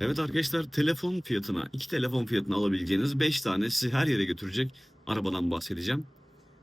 Evet arkadaşlar telefon fiyatına, iki telefon fiyatına alabileceğiniz 5 tane sizi her yere götürecek arabadan bahsedeceğim.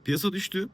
Piyasa düştü.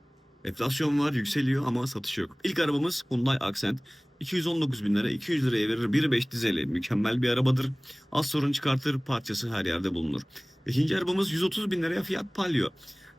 Enflasyon var, yükseliyor ama satış yok. İlk arabamız Hyundai Accent. 219 bin lira, 200 liraya verir 1.5 dizeli. Mükemmel bir arabadır. Az sorun çıkartır, parçası her yerde bulunur. İkinci arabamız 130 bin liraya Fiat Palio.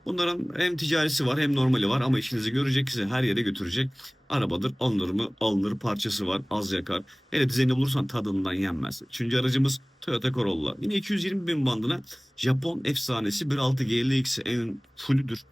Bunların hem ticarisi var hem normali var ama işinizi görecek sizi her yere götürecek arabadır. Alınır mı? Alınır. Parçası var. Az yakar. Hele düzenli bulursan tadından yenmez. Üçüncü aracımız Toyota Corolla. Yine 220 bin bandına Japon efsanesi 1.6 GLX en fullüdür.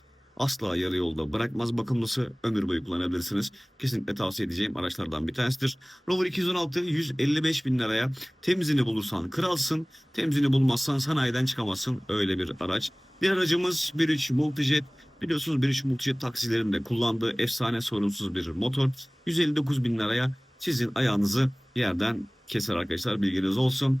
Asla yarı yolda bırakmaz bakımlısı ömür boyu kullanabilirsiniz. Kesinlikle tavsiye edeceğim araçlardan bir tanesidir. Rover 216 155 bin liraya temizini bulursan kralsın. Temizini bulmazsan sanayiden çıkamazsın. Öyle bir araç. Bir aracımız 1.3 Multijet. Biliyorsunuz 1.3 Multijet taksilerinde kullandığı efsane sorunsuz bir motor. 159 bin liraya sizin ayağınızı yerden keser arkadaşlar bilginiz olsun.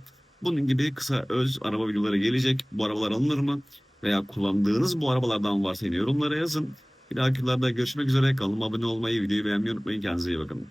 Bunun gibi kısa öz araba videoları gelecek. Bu arabalar alınır mı? Veya kullandığınız bu arabalardan varsa yorumlara yazın. Bir dahaki videolarda görüşmek üzere. Kanalıma abone olmayı, videoyu beğenmeyi unutmayın. Kendinize iyi bakın.